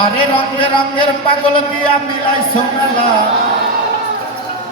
আরে রঙে রঙের পাগল দিয়া মিলাইছো মেলা।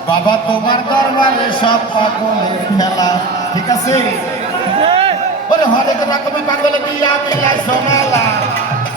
বাবা তোমার দরবারে সব পাগলের খেলা। ঠিক আছে? হরেক রকমের পাগল দিয়া মিলাইছো মেলা।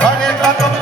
হরেক রকম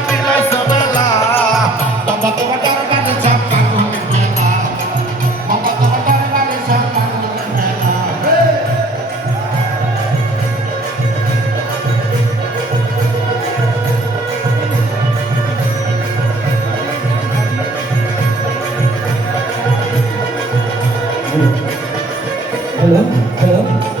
Hello? Hello?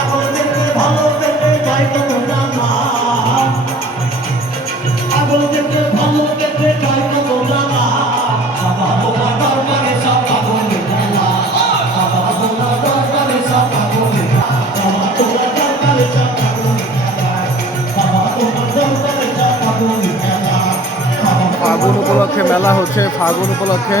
ফাগুন উপলক্ষে মেলা হচ্ছে, ফাগুন উপলক্ষে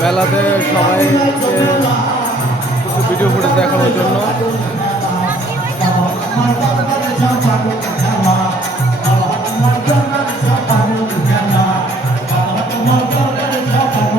মেলাতে সবাই ভিডিও ফুটেজ দেখানোর জন্য।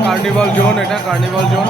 কার্নিভাল জোন এটা কার্নিভাল জোন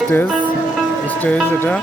স্টেজ স্টেজ এটা।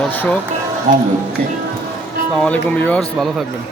দর্শক আসসালামু আলাইকুম ভিউয়ার্স ভালো থাকবেন।